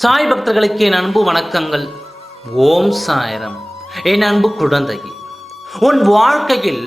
சாய் பக்தர்களுக்கு என் அன்பு வணக்கங்கள். ஓம் சாயரம். என் அன்பு குழந்தை உன் வாழ்க்கையில்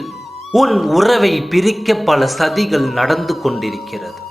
உன் உறவை பிரிக்க பல சதிகள் நடந்து கொண்டிருக்கிறது.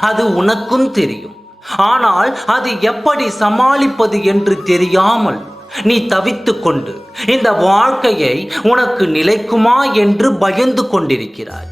அது உனக்கும் தெரியும். ஆனால் அது எப்படி சமாளிப்பது என்று தெரியாமல் நீ தவித்து கொண்டு இந்த வாழ்க்கையை உனக்கு நிலைக்குமா என்று பயந்து கொண்டிருக்கிறாய்.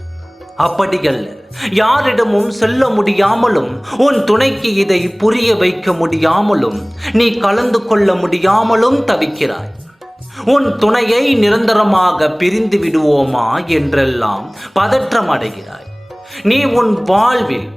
அப்படிகள். யாரிடமும் செல்ல முடியாமலும் உன் துணைக்கு இதை புரிய வைக்க முடியாமலும் நீ கலந்து கொள்ள முடியாமலும் தவிக்கிறாய். உன் துணையை நிரந்தரமாக பிரிந்து விடுவோமா என்றெல்லாம் பதற்றம் அடைகிறாய். நீ உன் வாழ்வில்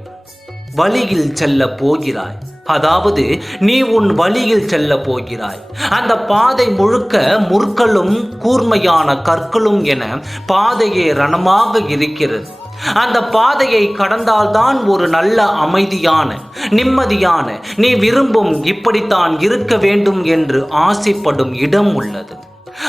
வழியில் செல்ல போகிறாய். அதாவது நீ உன் வழியில் செல்ல போகிறாய். அந்த பாதை முழுக்க முற்களும் கூர்மையான கற்களும் என பாதையே ரணமாக இருக்கிறது. அந்த பாதையை கடந்தால்தான் ஒரு நல்ல அமைதியான நிம்மதியான நீ விரும்பும் இப்படித்தான் இருக்க வேண்டும் என்று ஆசைப்படும் இடம் உள்ளது.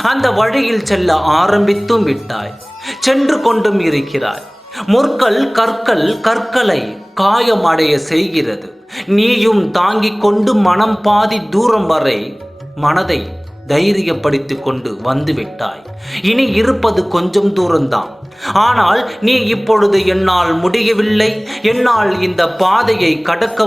அந்த வழியில் செல்ல ஆரம்பித்தும் விட்டாய். சென்று கொண்டும் இருக்கிறாய். முற்கள் கற்கள் கற்களை காயமடைய செய்கிறது. நீயும் தாங்கிக் கொண்டு மனம் பாதி தூரம் வரை மனதை தைரியப்படுத்திக் கொண்டு வந்துவிட்டாய். இனி இருப்பது கொஞ்சம் தூரம்தான். ஆனால் நீ இப்பொழுது என்னால் முடியவில்லை என்னால் இந்த பாதையை கடக்க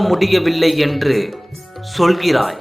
முடியவில்லை என்று சொல்கிறாய்.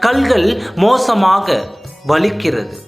கல்கள் மோசமாக வலிக்கிறது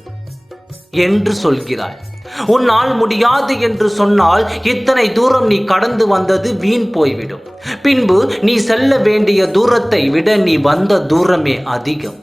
என்று சொல்கிறாய். உன்னால் முடியாது என்று சொன்னால் இத்தனை தூரம் நீ கடந்து வந்தது வீண் போய்விடும். பின்பு நீ செல்ல வேண்டிய தூரத்தை விட நீ வந்த தூரமே அதிகம்.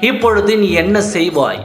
இப்பொழுது நீ என்ன செய்வாய்?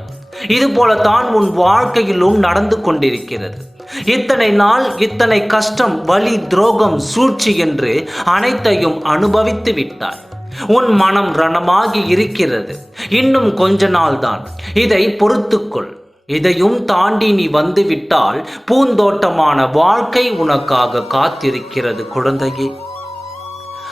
இது போலத்தான் உன் வாழ்க்கையிலும் நடந்து கொண்டிருக்கிறது. இத்தனை நாள் இத்தனை கஷ்டம் வலி துரோகம் சூழ்ச்சி என்று அனைத்தையும் அனுபவித்து விட்டாய். உன் மனம் ரணமாகி இருக்கிறது. இன்னும் கொஞ்ச நாள் தான் இதை பொறுத்துக்கொள். இதையும் தாண்டி நீ வந்துவிட்டால் பூந்தோட்டமான வாழ்க்கை உனக்காக காத்திருக்கிறது குழந்தையே.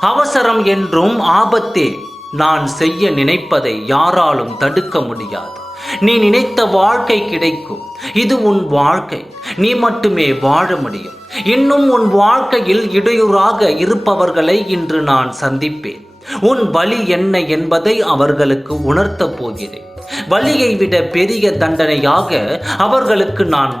அவசரம் என்றும் ஆபத்தே. நான் செய்ய நினைப்பதை யாராலும் தடுக்க முடியாது. நீ நினைத்த வாழ்க்கை கிடைக்கும். இது உன் வாழ்க்கை. நீ மட்டுமே வாழ முடியும். இன்னும் உன் வாழ்க்கையில் இடையூறாக இருப்பவர்களை இன்று நான் சந்திப்பேன். உன் வழி என்ன என்பதை அவர்களுக்கு உணர்த்தப் போகிறேன். வலியை விட பெரிய தண்டனையாக அவர்களுக்கு நான்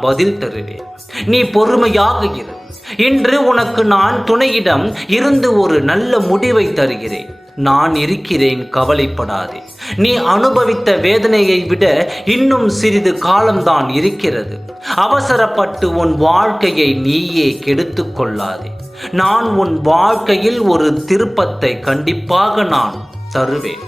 பதில் தருவேன். நீ பொறுமையாக இரு. இன்று உனக்கு நான் துணையிடம் இருந்து ஒரு நல்ல முடிவை தருகிறேன். நான் இருக்கிறேன் கவலைப்படாதே. நீ அனுபவித்த வேதனையை விட இன்னும் சிறிது காலம்தான் இருக்கிறது. அவசரப்பட்டு உன் வாழ்க்கையை நீயே கெடுத்து கொள்ளாதே. நான் உன் வாழ்க்கையில் ஒரு திருப்பத்தை கண்டிப்பாக நான் தருவேன்.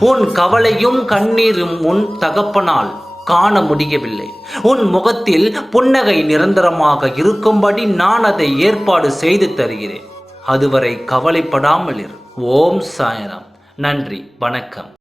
உன் கவலையும் கண்ணீரும் உன் தகப்பனால் காண முடியவில்லை. உன் முகத்தில் புன்னகை நிரந்தரமாக இருக்கும்படி நான் அதை ஏற்பாடு செய்து தருகிறேன். அதுவரை கவலைப்படாமல் இரு. ஓம் சாயனம் நன்றி. வணக்கம்.